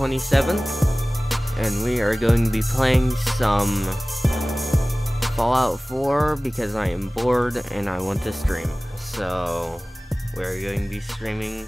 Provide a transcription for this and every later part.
27th, and we are going to be playing some Fallout 4 because I am bored and I want to stream. So, we're going to be streaming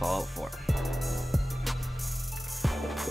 Fallout 4.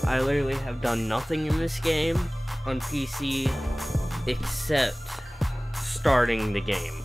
I literally have done nothing in this game on PC except starting the game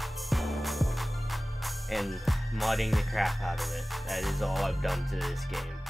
and modding the crap out of it. That is all I've done to this game.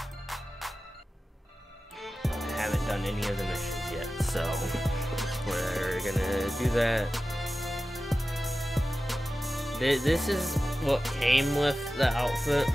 Haven't done any of the missions yet, so we're gonna do that. This is what came with the outfit.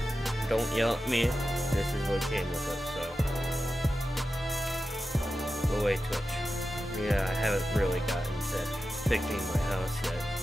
Don't yell at me. This is what came with it, so. Go away, Twitch. Yeah, I haven't really gotten to fixing my house yet.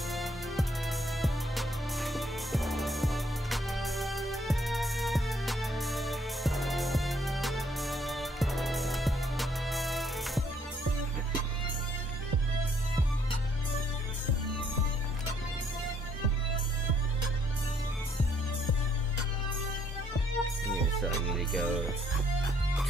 Go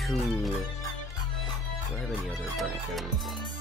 to... Do I have any other buttons?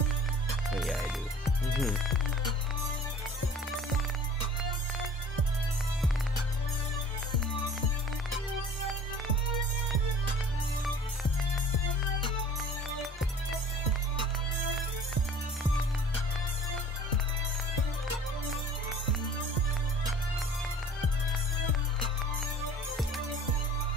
Oh yeah, I do. Mm -hmm.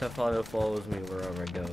Theft follows me wherever I go,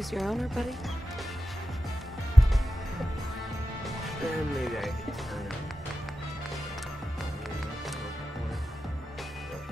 lose your owner, buddy? And maybe I can turn it.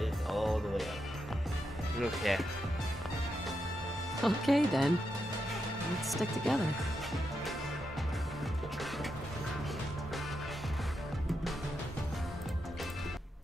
It's all the way up. Okay. Okay, then. Let's stick together.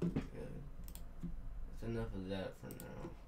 Good. That's enough of that for now.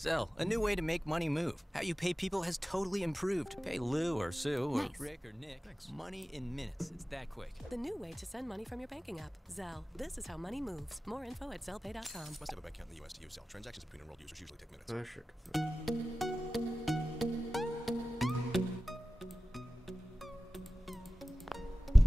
Zelle, a new way to make money move. How you pay people has totally improved. Pay Lou or Sue or Nice. Rick or Nick. Money in minutes. It's that quick. The new way to send money from your banking app, Zelle. This is how money moves. More info at ZellePay.com. Must have a bank account in the U.S. to use Zelle. Transactions between enrolled users usually take minutes. Oh, sure.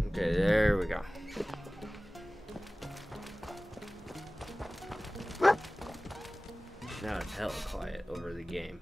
Okay, there we go. Now it's hella quiet over the game.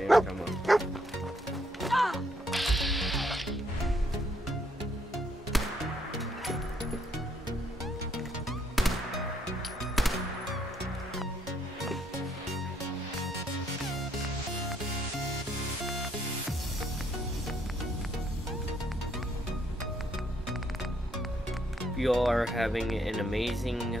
Having an amazing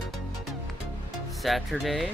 Saturday.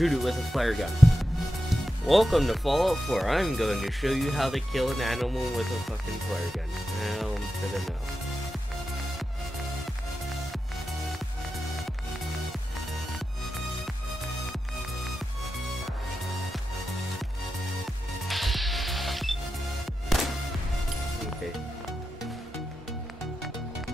shoot it with a flare gun. Welcome to Fallout 4. I'm going to show you how to kill an animal with a fucking flare gun. Well, I don't know.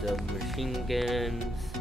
submachine guns.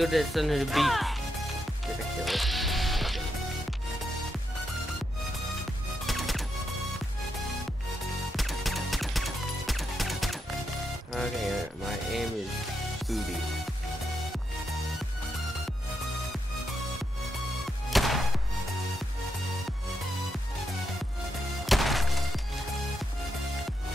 your destination will be.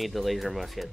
need the laser musket.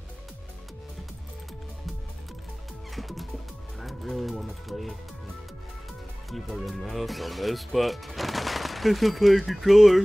I really want to play keyboard and mouse on this, but I can play a controller.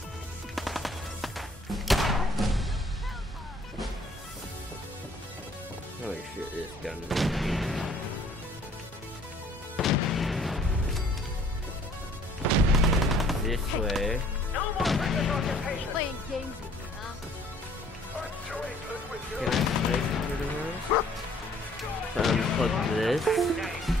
this.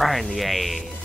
Right in the ass.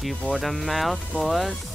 Keyboard and mouse, boys.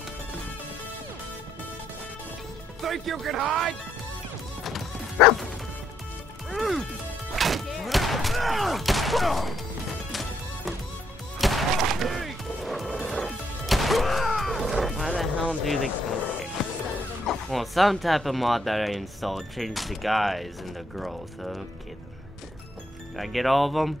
Some type of mod that I installed changed the guys and the girls. Okay then. Did I get all of them?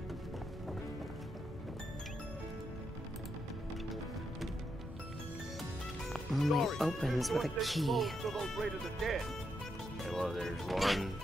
Only opens with a key. most of those raiders are dead. Okay, well, there's one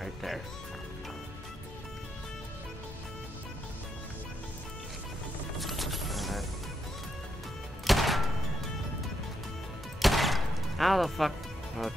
right there. How the fuck? Okay.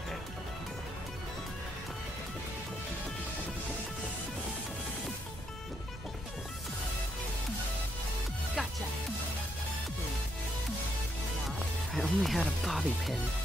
Gotcha. Hmm. I only had a bobby pin.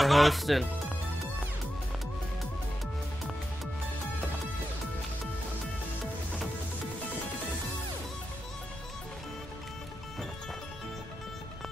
For hosting.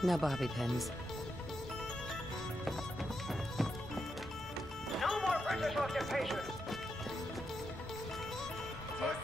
No bobby pins. No more British occupation.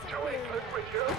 To England with you.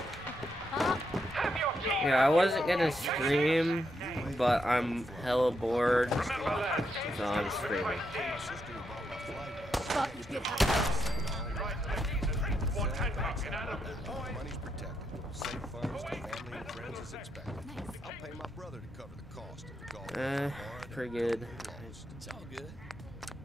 Have your tea. Yeah, I wasn't gonna stream, but I'm hella bored, Remember, lads. so I'm streaming. One Hancock in Adam. Money's protected. Safe funds to family and friends as expected. I'll pay my brother to cover the cost of the golf. Uh, pretty good. It's all good.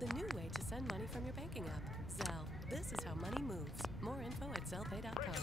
The new way to send money from your banking app. Zelle. This is how money moves. More info at zellepay.com.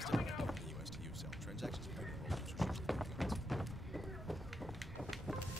Still not covered in the US to use Zelle. Transactions between enrolled users usually take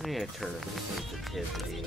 the sensitivity.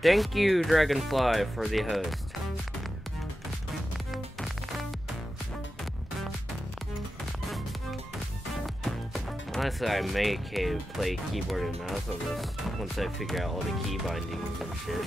Thank you, Dragonfly, for the host. Honestly, I may play keyboard and mouse on this once I figure out all the key bindings and shit.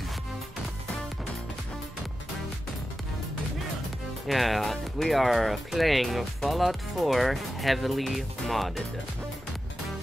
Yeah, we are playing Fallout 4 heavily modded.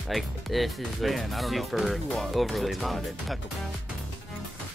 Like, this is like Man, I don't know super who you are. overly The time is modded, Impeccable.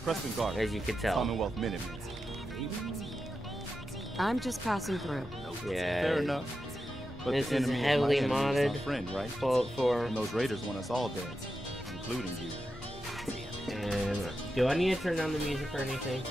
Preston Garvey, as you can tell. Commonwealth Minutemen. I'm just passing through. Yeah. Fair enough. But This the is enemy of heavily my enemy is our modded. friend, right? Fallout 4. And those raiders want us all dead, including you. And do I need to turn down the music or anything?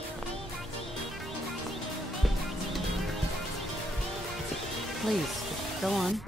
Please, go on.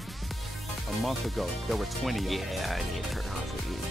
A month ago, there were 20 of us. Yeah, I need to turn off the music.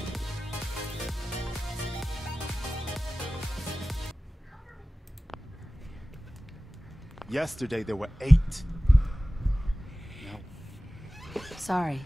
Yesterday, there were eight. Now, Sorry.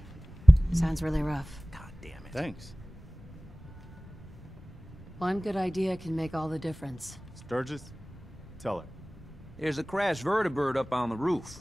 Sounds really rough. God damn it. Thanks. One good idea can make all the difference. Sturges, tell her. There's a crashed vertibird up on the roof.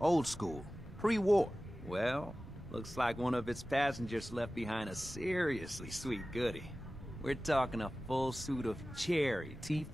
Old school. Pre-war. Well, looks like one of its passengers left behind a seriously sweet goodie. We're talking a full suit of cherry T4.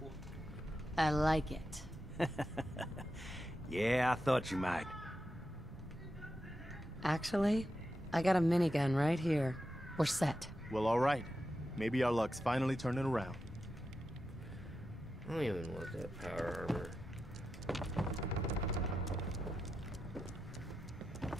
I like it. Yeah, I thought you might. Actually, I got a minigun right here. We're set. Well, all right. Maybe our luck's finally turning around. I don't even want that power armor.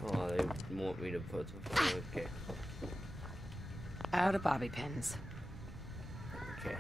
Oh, they want me to put the. Okay. Out of bobby pins. Okay.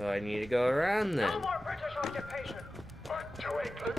So I need to go around then. No more British occupation.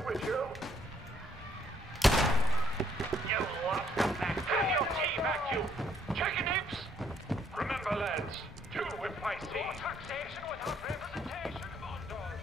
With you. You lot, come back. Have your tea back, you chicken apes. Remember, lads, two if I see. More taxation without representation. Come on, dog.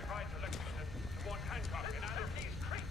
Divide the Lexington. One Hancock and out of these creeks.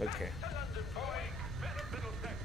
Okay. to London, boy. Men of Middlesex.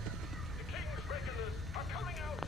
The King's regulars are coming out.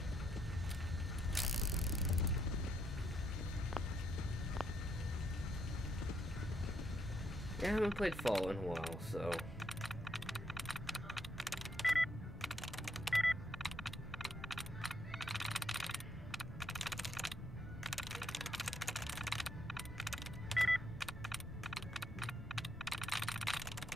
Yeah, I haven't played Fall in a while, so.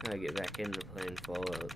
Gotta get back into playing Fallout.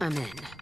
I'm in.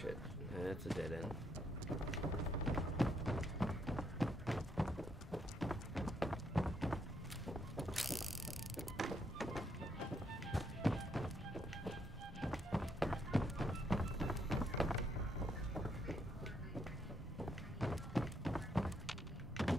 Shit, that's a dead end.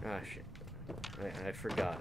Ah shit, I, I forgot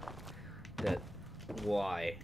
that Y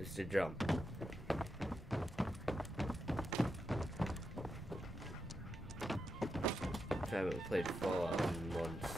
is to jump. Haven't played Fallout in months.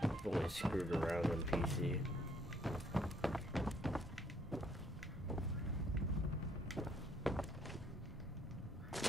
I've only screwed around on PC.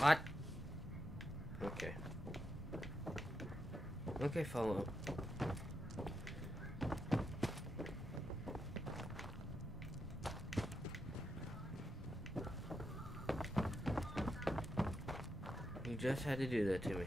What? Okay. Okay, Fallout. You just had to do that to me.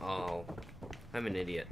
Oh, I'm an idiot.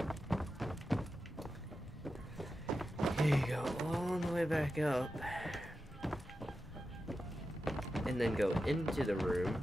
Here you go, all the way back up. And then go into the room.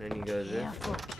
Then you go this. Careful, kid.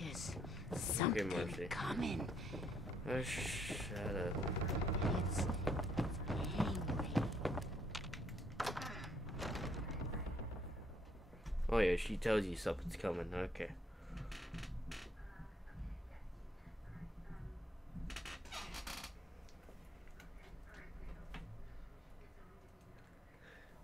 There's something Mercy. coming. Oh, shut up. It's angry. Oh yeah, she tells you something's coming. Okay.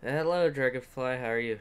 Hello, Dragonfly. How are you?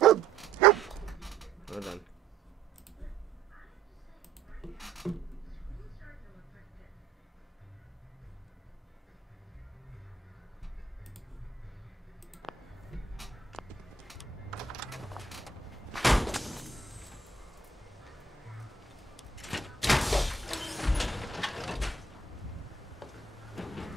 Hold on.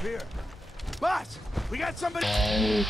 Up here. Boss, we got somebody. Get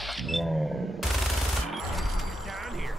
down here.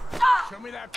Show me that.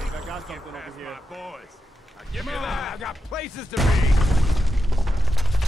I got something over here. boys. Now give me that. I got places to be.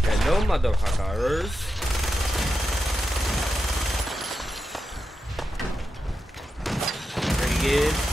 Hello, motherfuckers. Pretty good.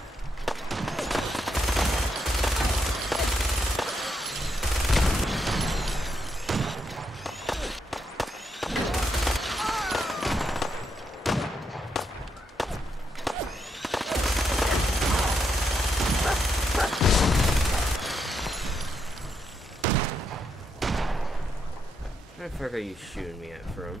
Shooting me at from?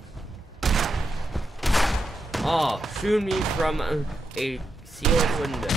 Oh, shooting me from a, a sealed window.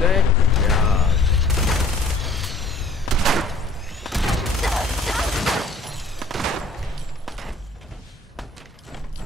Good job.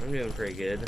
I'm doing pretty good.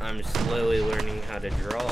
I'm slowly learning how to draw.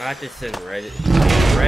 I have to send red. All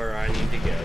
where I need to go to.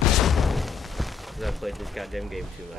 Because I played this goddamn game too much.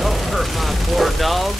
Don't hurt my poor dog.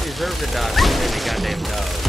You deserve to die for any goddamn dog.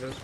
Nope.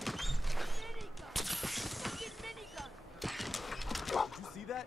You see that?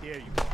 Here you are.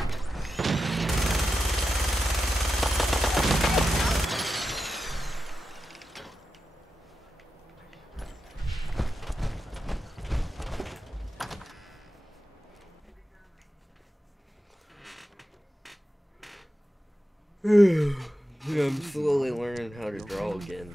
I'm slowly learning how to draw again.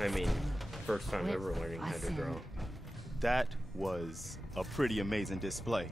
I mean, first time ever learning how to draw. That was a pretty amazing display.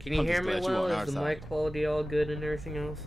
Can you I'm hear me well? Is the side. mic quality all good and everything else?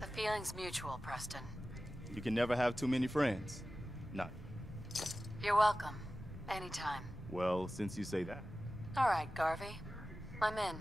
The feeling's mutual, Preston. You can never have too many friends. Not You're welcome. Anytime. well, since you say that. All right, Garvey. I'm in.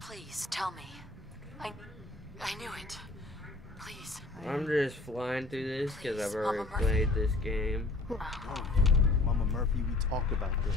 Please, tell me. I... I knew it. Please. I'm just flying through this because I've already Mama Murphy. played this game. Mama Murphy, we talked about this.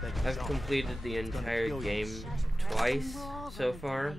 That I've completed the entire kill you. game twice so far.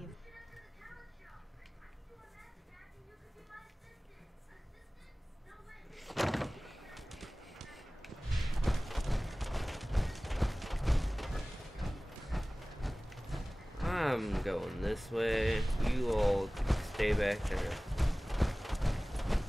I'm going this way. You all stay back there.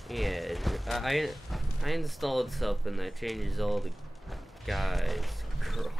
Yeah, I I installed something that changes all the guys' girls.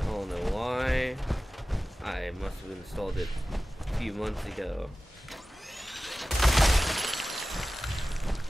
I don't know why. I must have installed it a few months ago.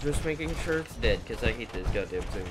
Just making sure it's dead, because I hate those goddamn things.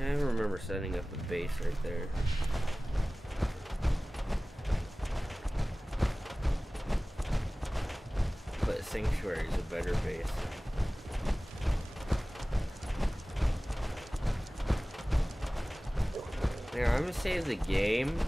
I remember setting up a base right there. But Sanctuary is a better base. Gonna save the game,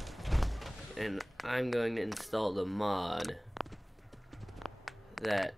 and I'm going to install the mod that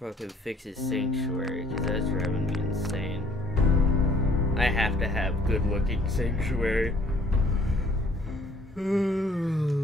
fucking fixes Sanctuary, because that's driving me insane. I have to have good looking Sanctuary.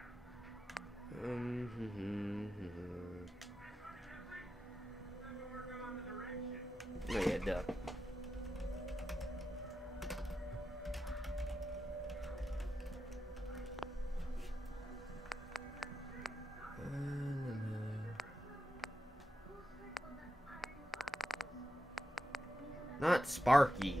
Sparky.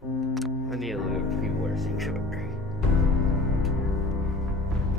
I need to look at pre-war sanctuary.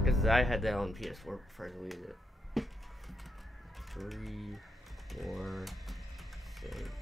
Because I had that on PS4 before I deleted it. Three, four, sanctuary.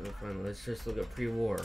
Oh, fine, let's just look at pre-war.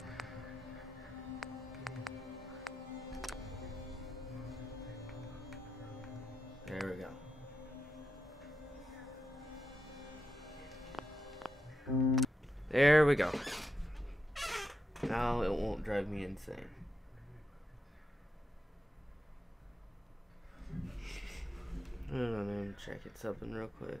Something real quick.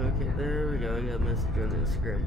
Okay, there we go. I got a message on Instagram.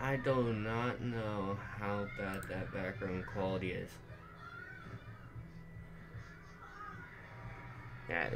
I do not know how bad that background quality is.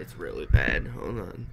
It's really bad. Hold on.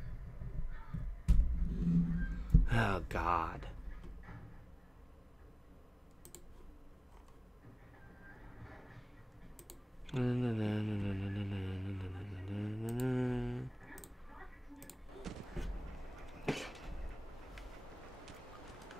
Oh, God.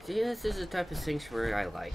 See, this is the type of sanctuary I like.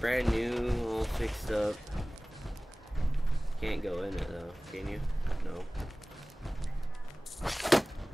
Brand new, all fixed up. Can't go in it though, can you? No.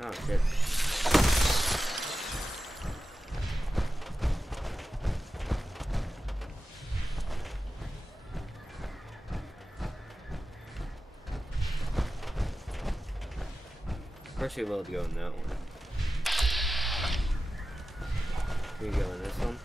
Oh shit. Of course you're able to go in that one. Can you go in this one?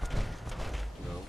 No.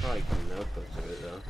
Probably can no clips of it though.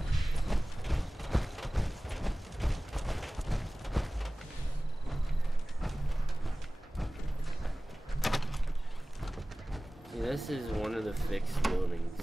This is one of the fixed buildings.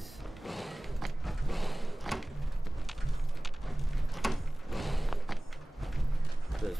This.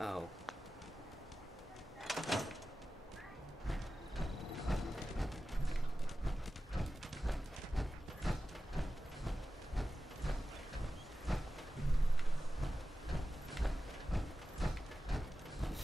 Oh.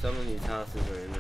Some houses are inter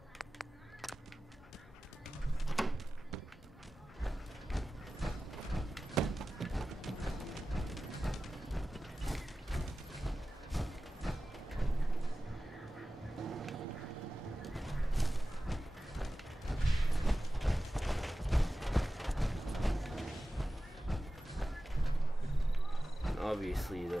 obviously the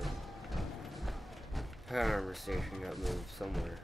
power armor station got moved somewhere.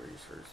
Resources.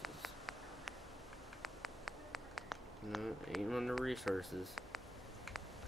No, ain't on the resources.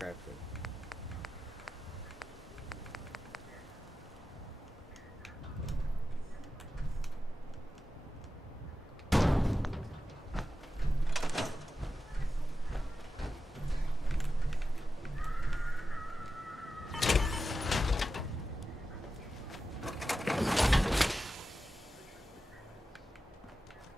Crafting.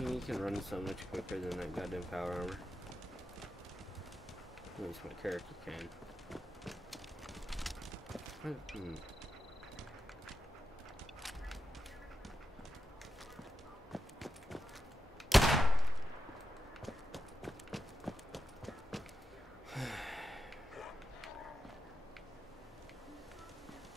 You can run so much quicker than that goddamn power armor. At least my character can. Hmm.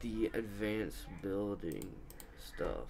the advanced building stuff.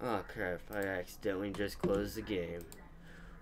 Oh crap, I accidentally just closed the game.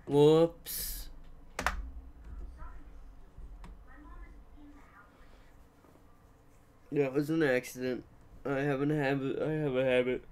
Whoops. That was an accident. I have a habit. I have a habit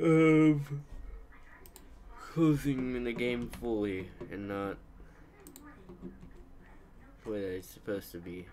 of closing the game fully and not where it's supposed to be.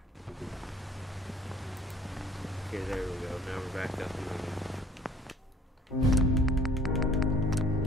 Okay, there we go. Now we're back up in the game.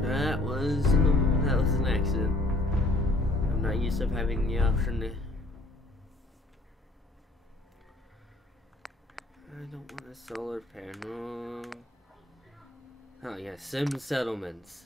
That was that was an accident. I'm not used to having the option to. I don't want a solar panel. Oh yeah, sim settlements.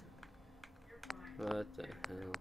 What the hell?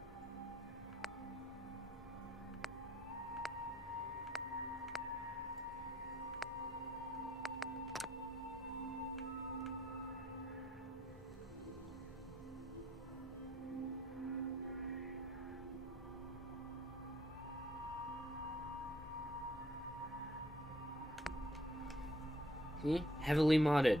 Heavily modded.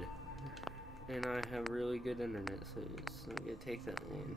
And I have really good internet, so it's not gonna take that long.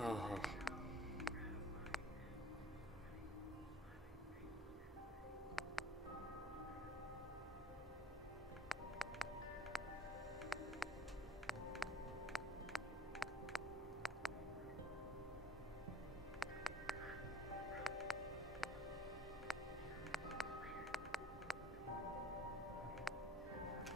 Oh.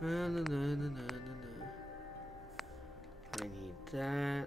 I need that.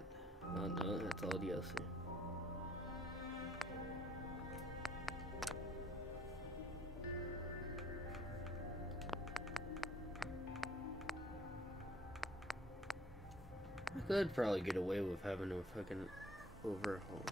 Oh no, that's all DLC. I could probably get away with having a fucking overhaul.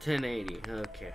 1080. Okay.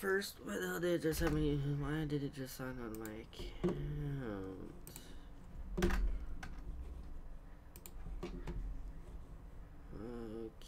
First. Why the hell did it just have me? Why did it just sign on my account?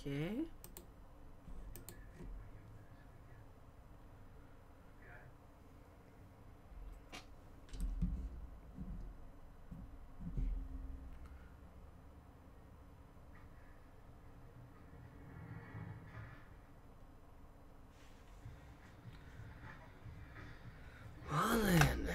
Okay. Well then.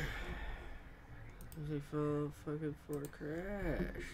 Usually for crashed.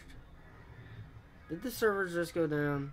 Did the servers just go down?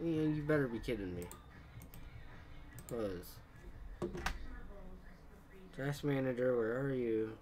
Yeah, you better be kidding me. Cause Task manager, where are you?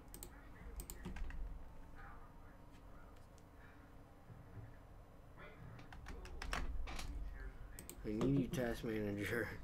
I need you, task manager.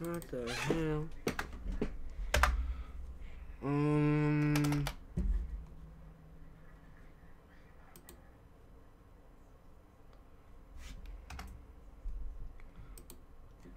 What the hell? Um.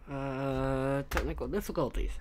Uh, technical difficulties.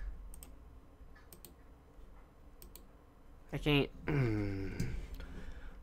I can't.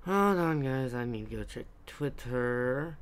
Hold on, guys. I need to go check Twitter.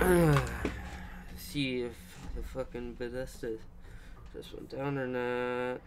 See if the fucking Bethesda just went down or not.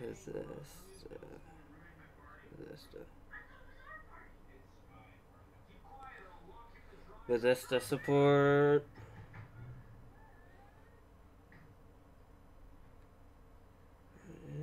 Bethesda. Bethesda. Bethesda support.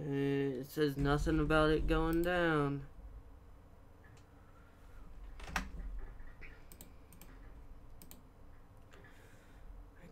Uh, It says nothing about it going down.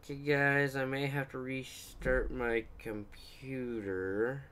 Okay, guys, I may have to restart my computer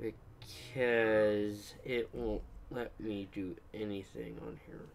because it won't let me do anything on here.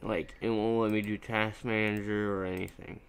Like, it won't let me do task manager or anything.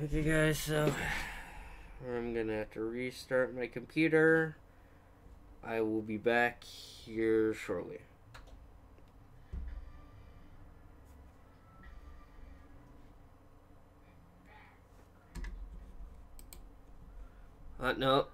Okay, guys, so I'm gonna have to restart my computer. I will be back here shortly. Uh, no.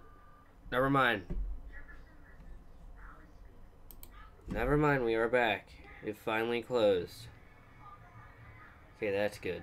Never mind. Never mind, we are back. It finally closed. Okay, that's good.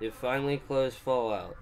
It finally closed Fallout.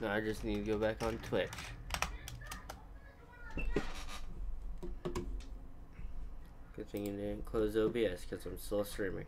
Now I just need to go back on Twitch. Good thing you didn't close OBS because I'm still streaming.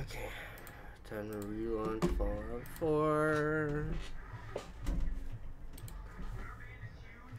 Okay, time to relaunch Fallout 4.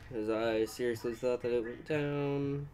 Because I seriously thought that it went down.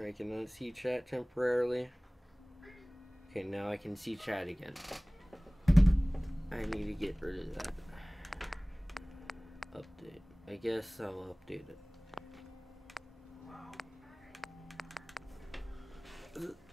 I can unsee chat temporarily. Okay, now I can see chat again. I need to get rid of that. Update. I guess I'll update it.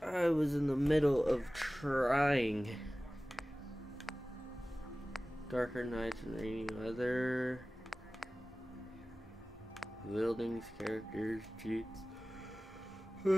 I was in the middle of trying. Darker nights and rainy weather. Buildings, characters, cheats. Let's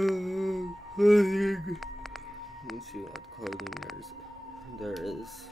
see what clothing there's there is.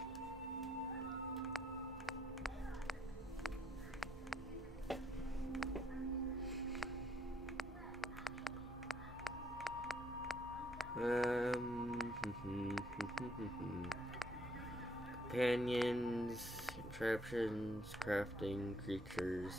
Contraptions, crafting, creatures.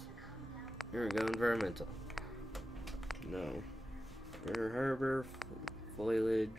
Here we go, environmental. No. River harbor, foliage.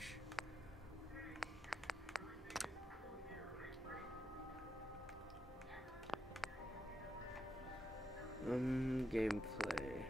Um, gameplay.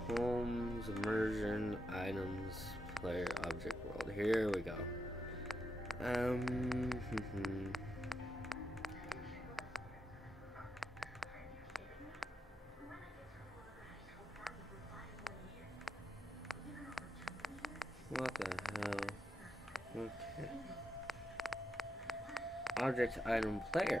Object, item, player.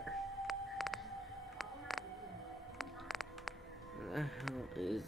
What the hell is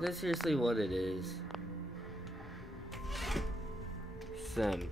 Is that seriously what it is? Sim.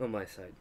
On my side.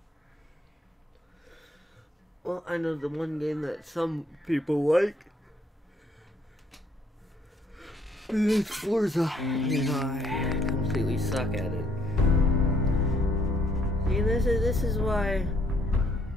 Well, I know the one game that some people like is Forza, mm. and I completely suck at it. See, this is this is why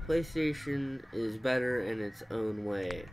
PlayStation is better in its own way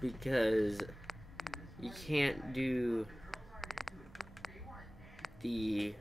because you can't do the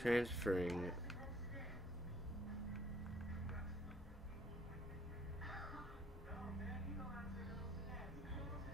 transferring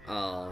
uh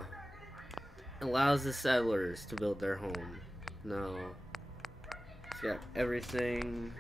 allows the settlers to build their home. No. It's got everything.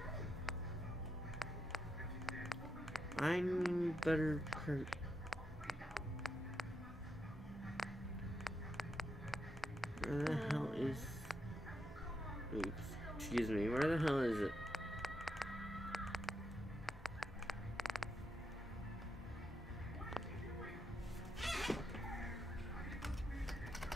I'm better Where the hell is Oops. Excuse me, where the hell is it?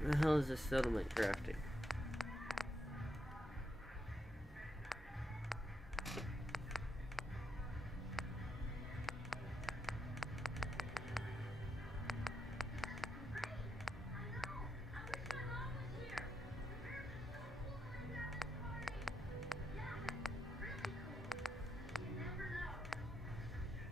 The hell is this settlement crafting?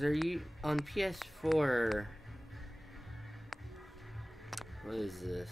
There you on PS4? What is this?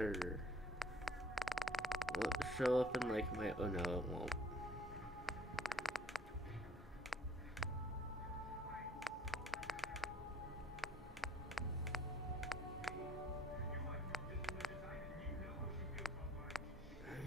Better. Will it show up in like my? Oh no, it won't.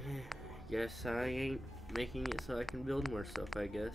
Guess I ain't making it so I can build more stuff, I guess.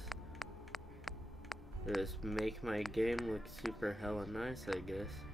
Just make my game look super hella nice, I guess.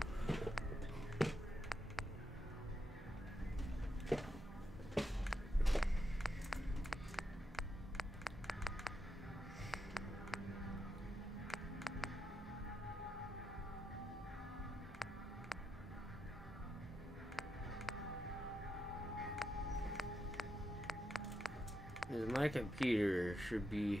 Computer should be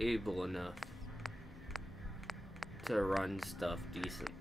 able enough to run stuff decently.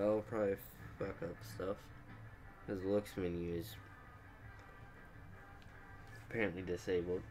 I'll probably fuck up stuff. Because looks menu is apparently disabled.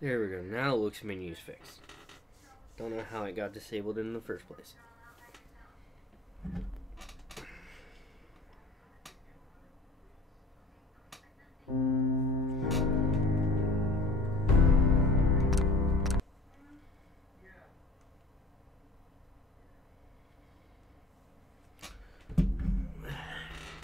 There we go. Now looks menus fixed. Don't know how it got disabled in the first place.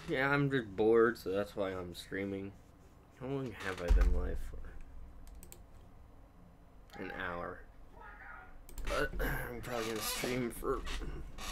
Yeah, I'm just bored, so that's why I'm streaming. How long have I been live for? An hour. But I'm probably gonna stream for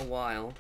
a while.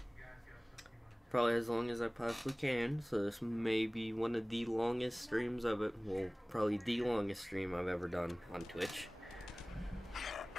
Probably as long as I possibly can. So this may be one of the longest streams of it. Well, probably the longest stream I've ever done on Twitch.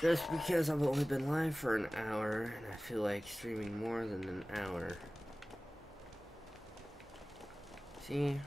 Just because I've only been live for an hour, and I feel like streaming more than an hour. See?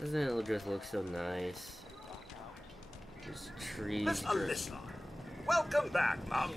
Doesn't it just look so nice? Just trees. Gr- Alyssa, welcome back, Mum.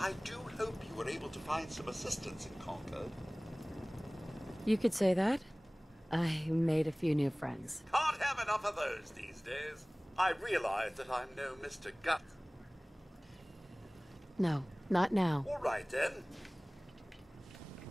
I do hope you were able to find some assistance in Concord. You could say that. I made a few new friends. Can't have enough of those these days. I realize that I'm no Mr. Gut. No, not now. All right then.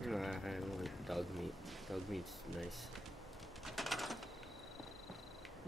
I I want dog meat. Dogmeat's nice.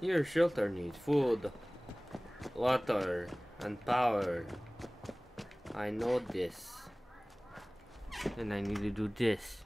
Your shelter needs food, water, and power. I know this. And I need to do this.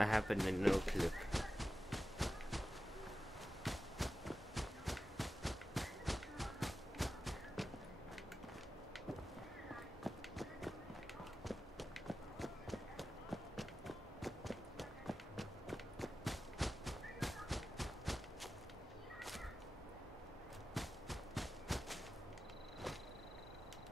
What happened in no clip?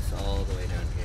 this all the way down here.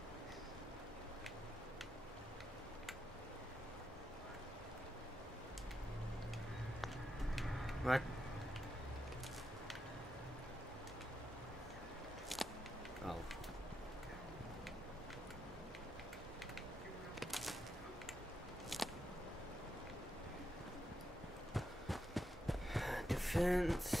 Defense.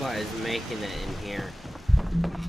Nobody's making it in here.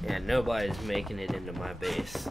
Yeah, nobody's making it into my base.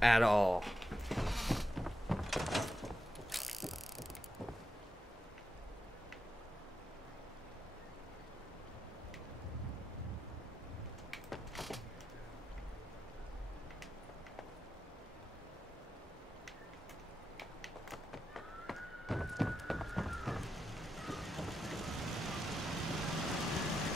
At all.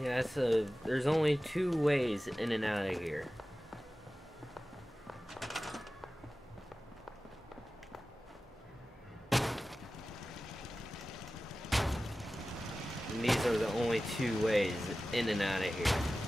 Yeah, so there's only two ways in and out of here. And these are the only two ways in and out of here.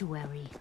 Sanctuary.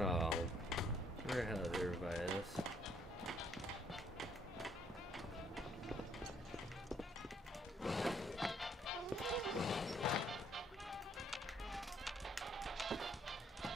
Oh, where the hell is everybody else?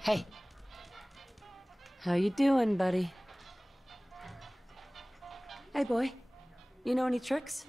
Hey. How you doing, buddy? Hey, boy. You know any tricks?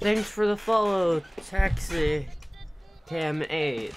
Thanks for the follow, Taxi Cam 8.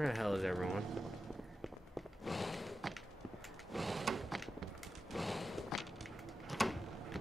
Where the hell is everyone?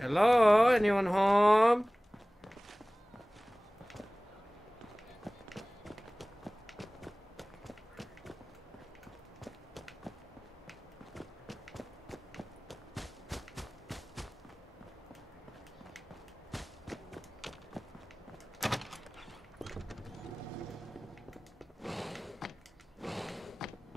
Hello? Anyone home?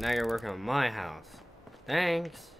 Now you're working on my house. Thanks.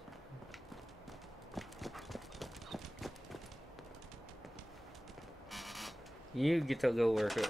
You get to go work it.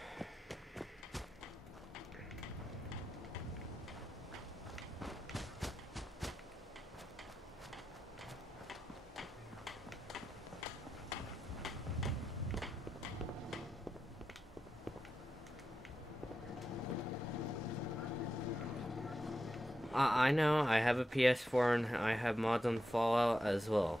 I, I know, I have a PS4 and I have mods on Fallout as well.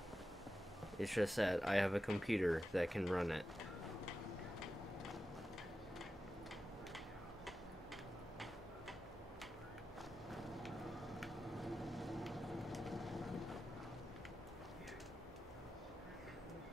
It's just that I have a computer that can run it.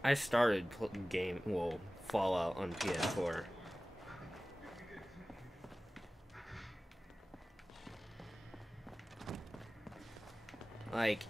I started game, well, Fallout on PS4. Like,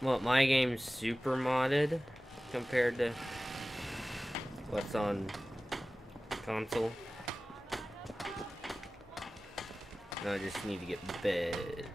well, my game's super modded compared to what's on console. Now I just need to get beds.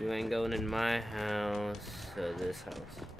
You ain't going in my house, so this house.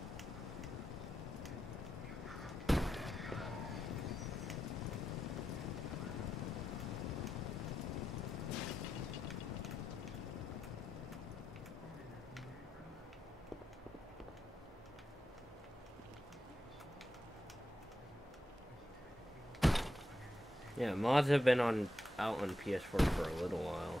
Yeah, mods have been on out on PS4 for a little while.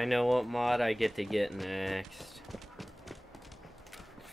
I know what mod I get to get next.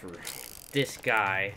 For this guy.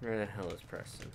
Where the hell is Preston?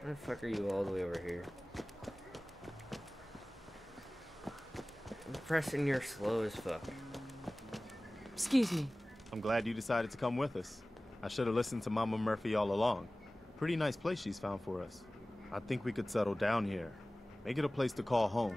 Where the fuck are you all the way over here? Preston, you're slow as fuck. Excuse me. I'm glad you decided to come with us. I should have listened to Mama Murphy all along. Pretty nice place she's found for us. I think we could settle down here. Make it a place to call home.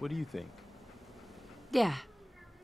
What do you think? Yeah.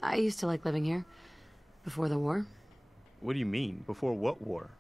I used to like living here. Before the war. What do you mean? Before what war?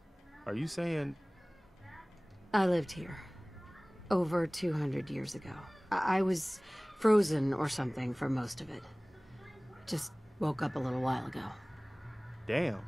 Are you saying... I lived here. Over 200 years ago. I, I was frozen or something for most of it. Just woke up a little while ago. Damn.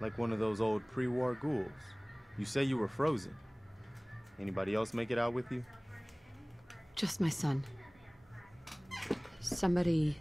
Like one of those old pre-war ghouls. You say you were frozen. Anybody else make it out with you? Just my son. Somebody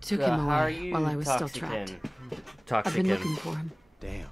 took So him away while I was still trapped. in? I've Toxic been looking for him. Damn.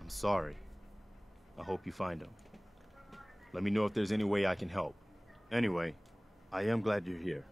I'm sorry. I hope you find him. Let me know if there's any way I can help. Anyway, I am glad you're here.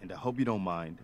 And I hope you don't mind,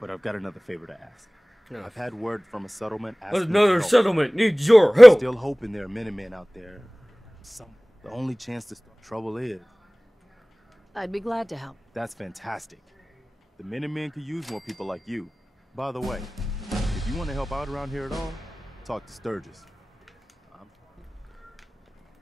but I've got another favor to ask. No. I've had word from a settlement asking Another settlement needs your help. Still hoping there are Minutemen out there. Some. The only chance to start trouble is. I'd be glad to help. That's fantastic. The Minutemen could use more people like you. By the way, if you want to help out around here at all, talk to Sturges.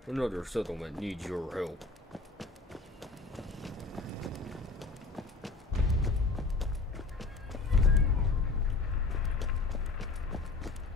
Another settlement needs your help.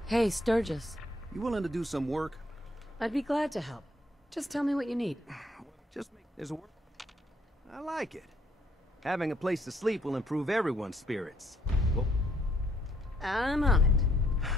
Hey, Sturges. You willing to do some work? I'd be glad to help. Just tell me what you need. Just there's a work. I like it. Having a place to sleep will improve everyone's spirits. Well, I'm on it.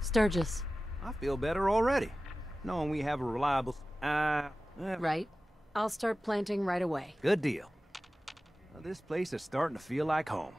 Sturges. I feel better already, knowing we have a reliable. Uh, eh, Right. I'll start planting right away. good deal. Now, this place is starting to feel like home.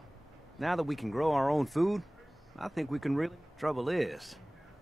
Now that we can grow our own food, I think we can really... Trouble is,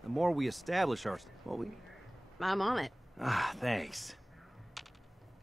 the more we establish our... Well, we... I'm on it. Ah, thanks.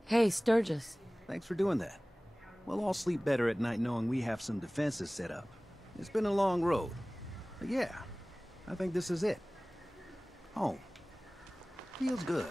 Hey, Sturges. Thanks for doing that. We'll all sleep better at night knowing we have some defenses set up. It's been a long road. But yeah, I think this is it. Home. Feels good.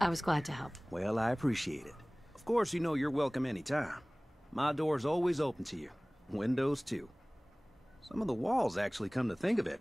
I was glad to help. Well, I appreciate it. Of course, you know you're welcome anytime. My door's always open to you. Windows, too. Some of the walls actually come to think of it.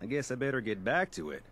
I guess I better get back to it.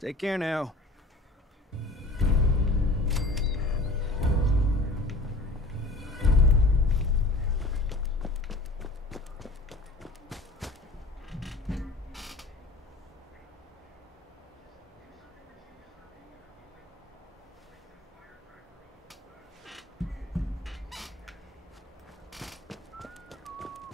Take care now.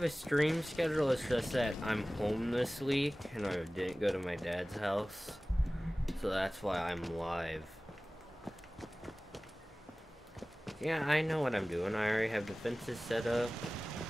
Have a stream schedule. It's just that I'm home this week and I didn't go to my dad's house. So that's why I'm live. Yeah, I know what I'm doing. I already have the fences set up,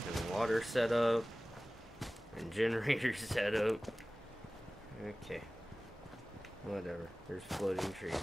and water set up, and generators set up. Okay. Whatever. There's floating trees.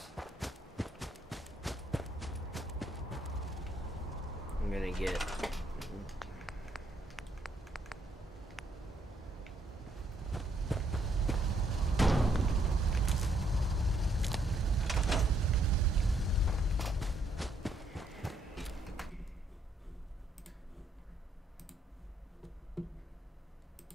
I'm gonna get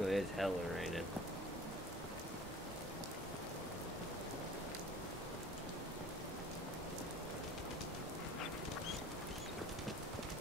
Oh, it's hella raining.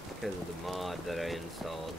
Because of the mod that I installed.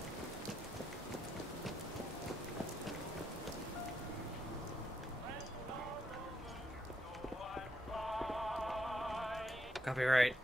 Copyright.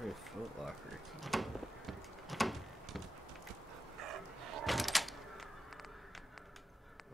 Where's Foot Locker?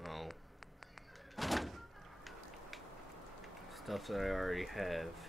Oh. Stuff that I already have.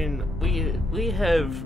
Mean, we we have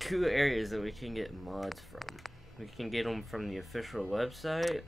two areas that we can get mods from. We can get them from the official website,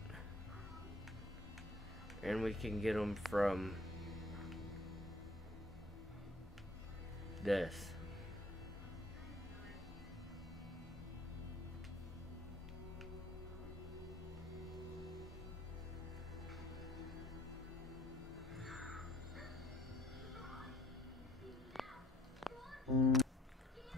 and we can get them from this.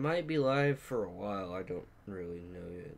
might be live for a while. I don't really know yet.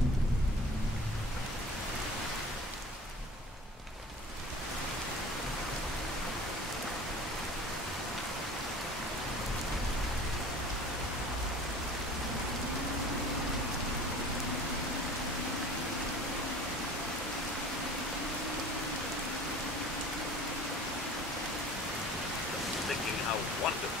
Wonderful.